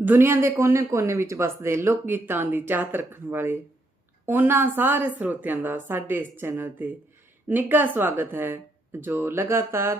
ਦੁਨੀਆ ਦੇ ਕੋਨੇ-ਕੋਨੇ ਵਿੱਚ ਵਸਦੇ ਲੋਕ ਗੀਤਾਂ ਦੀ ਚਾਹਤ ਰੱਖਣ ਵਾਲੇ ਉਹਨਾਂ ਸਾਰੇ ਸਰੋਤਿਆਂ ਦਾ ਸਾਡੇ ਇਸ ਚੈਨਲ ਤੇ ਨਿੱਘਾ ਸਵਾਗਤ ਹੈ ਜੋ ਲਗਾਤਾਰ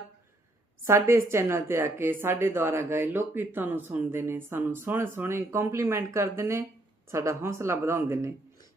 ਸਾਡੇ ਇਸ ਚੈਨਲ ਤੇ ਆ ਕੇ ਸਾਡੇ ਦੁਆਰਾ ਗਾਏ ਲੋਕ ਗੀਤਾਂ ਨੂੰ ਸੁਣਦੇ ਨੇ ਸਾਨੂੰ ਸੋਹਣੇ ਸੋਹਣੇ ਕੰਪਲੀਮੈਂਟ ਕਰਦੇ ਨੇ ਸਾਡਾ ਹੌਸਲਾ ਵਧਾਉਂਦੇ ਨੇ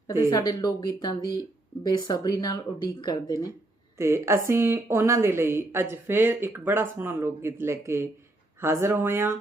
ਅਤੇ ਤੇ- ਸਾਡੇ ਲੋਕ ਗੀਤਾਂ ਦੀ ਬੇਸਬਰੀ ਨਾਲ ਉਡੀਕ ਕਰਦੇ ਨੇ। ਤੇ ਅਸੀਂ ਉਹਨਾਂ ਦੇ ਲਈ ਅੱਜ ਫੇਰ ਇੱਕ ਬੜਾ ਸੋਹਣਾ ਲੋਕ ਗੀਤ ਲੈ ਕੇ ਹਾਜ਼ਰ ਹੋਏ ਹਾਂ।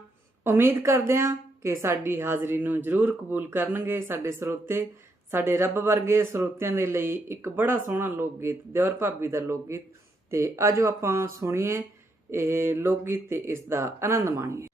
ਉਮੀਦ ਕਰਦੇ ਹਾਂ ਕਿ ਸਾਡੀ ਹਾਜ਼ਰੀ ਨੂੰ ਜ਼ਰੂਰ ਕਬੂਲ ਕਰਨਗੇ ਸਾਡੇ ਸਰੋਤੇ, ਸਾਡੇ ਰੱਬ ਵਰਗੇ ਸਰੋਤਿਆਂ ਦੇ ਲਈ ਇੱਕ ਬੜਾ ਸੋਹਣਾ ਲੋਕ ਗੀਤ ਦਿਓਰ ਭਾਬੀ ਦਾ ਲੋਕ ਗੀਤ ਤੇ ਆਜੋ ਆਪਾਂ ਸੁਣੀਏ ਇਹ ਲੋਕ ਗੀਤ ਤੇ ਇਸ ਦਾ ਆਨੰਦ ਮਾਣੀਏ।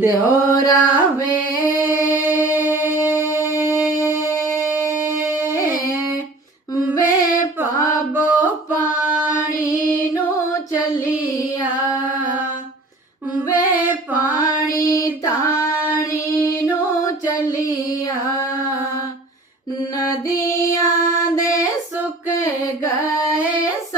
ਦਿਓਰਾ ਵੇ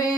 ਦਿਓਰਾ ਵੇ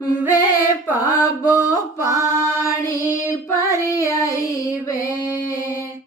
ਵੇ ਪਾਬੋ ਪਾਣੀ ਭਰਿਆਈ ਵੇ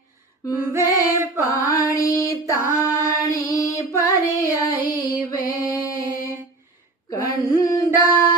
ਵੇ ਪਾਣੀ ਤਾਣੀ ਭਰਿਆਈ ਵੇ ਕੰਡਾ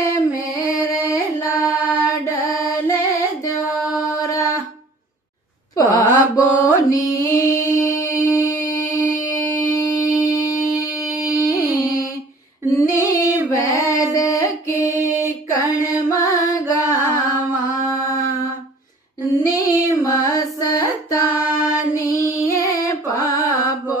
ਨਿਮਸਤਾਨੀਏ ਪਾਬੋ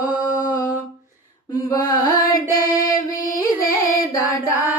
ਬੜੇ ਵੀਰੇ ਦਾ ਡਾਡਾ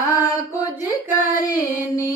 ਸਕਦਾ ਕੁਝ ਕਰਨੀ।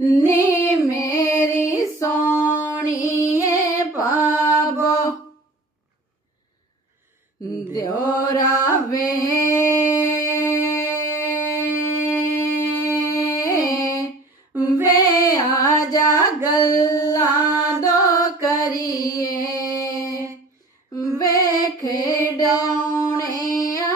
ਨੀ ਮੇਰੀ ਸੋਣੀਏ ਪਾਬੋ ਦਿਓਰਾ ਵੇ ਵੇ ਆ ਜਾ ਗੱਲਾਂ ਦੋ ਕਰੀਏ। ਵੇ ਖੇਡਾਉਣੇ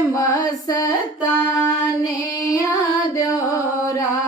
ਵੇ ਮਸਤਾਨੇ ਆ ਦਿਓਰਾ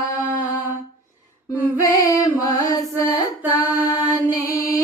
ਵੇ ਮਸਤਾਨੇ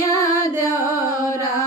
ਆ ਦਿਓਰਾ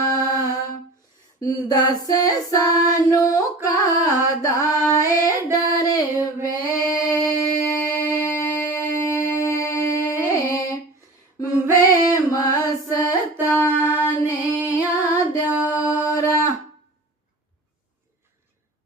ਦਸ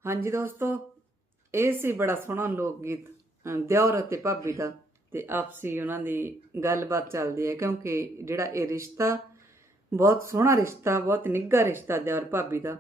ਹਾਂਜੀ ਦੋਸਤੋ, ਇਹ ਸੀ ਬੜਾ ਸੋਹਣਾ ਲੋਕ ਗੀਤ ਦਿਓਰ ਅਤੇ ਭਾਬੀ ਦਾ ਤੇ ਆਪਸੀ ਉਹਨਾਂ ਦੀ ਗੱਲਬਾਤ ਚੱਲਦੀ ਹੈ ਕਿਉਂਕਿ ਜਿਹੜਾ ਇਹ ਰਿਸ਼ਤਾ, ਬਹੁਤ ਸੋਹਣਾ ਰਿਸ਼ਤਾ, ਬਹੁਤ ਨਿੱਘਾ ਰਿਸ਼ਤਾ ਦਿਓਰ ਭਾਬੀ ਦਾ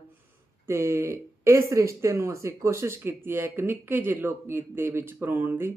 ਤੇ ਇਸ ਰਿਸ਼ਤੇ ਨੂੰ ਅਸੀਂ ਕੋਸ਼ਿਸ਼ ਕੀਤੀ ਹੈ ਇੱਕ ਨਿੱਕੇ ਜਿਹੇ ਲੋਕ ਗੀਤ ਦੇ ਵਿੱਚ ਪਰੋਣ ਦੀ।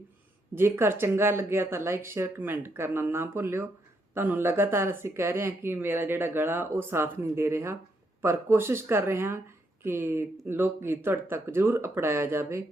ਜੇਕਰ ਚੰਗਾ ਲੱਗਿਆ ਤਾਂ ਲਾਈਕ ਸ਼ੇਅਰ ਕਮੈਂਟ ਕਰਨਾ ਨਾ ਭੁੱਲਿਓ। ਤੁਹਾਨੂੰ ਲਗਾਤਾਰ ਅਸੀਂ ਕਹਿ ਰਹੇ ਹਾਂ ਕਿ ਮੇਰਾ ਜਿਹੜਾ ਗਲਾ ਉਹ ਸਾਥ ਨਹੀਂ ਦੇ ਰਿਹਾ, ਪਰ ਕੋਸ਼ਿਸ਼ ਕਰ ਰਹੇ ਹਾਂ ਕਿ ਲੋਕ ਗੀਤ ਤੁਹਾਡੇ ਤੱਕ ਜ਼ਰੂਰ ਅਪਣਾਇਆ ਜਾਵੇ।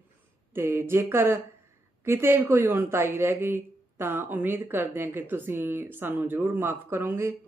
ਤੇ ਜੇਕਰ ਕਿਤੇ ਵੀ ਕੋਈ ਉਣਤਾਈ ਰਹਿ ਗਈ, ਤਾਂ ਉਮੀਦ ਕਰਦੇ ਹਾਂ ਕਿ ਤੁਸੀਂ ਸਾਨੂੰ ਜ਼ਰੂਰ ਮਾਫ ਕਰੋਗੇ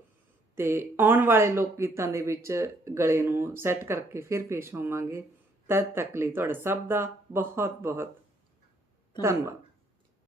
ਤੇ ਆਉਣ ਵਾਲੇ ਲੋਕ ਗੀਤਾਂ ਦੇ ਵਿੱਚ ਗਲੇ ਨੂੰ ਸੈੱਟ ਕਰਕੇ ਫਿਰ ਪੇਸ਼ ਹੋਵਾਂਗੇ। ਤਦ ਤੱਕ ਲਈ ਤੁਹਾਡਾ ਸਭ ਦਾ ਬਹੁਤ ਬਹੁਤ ਧੰਨਵਾਦ।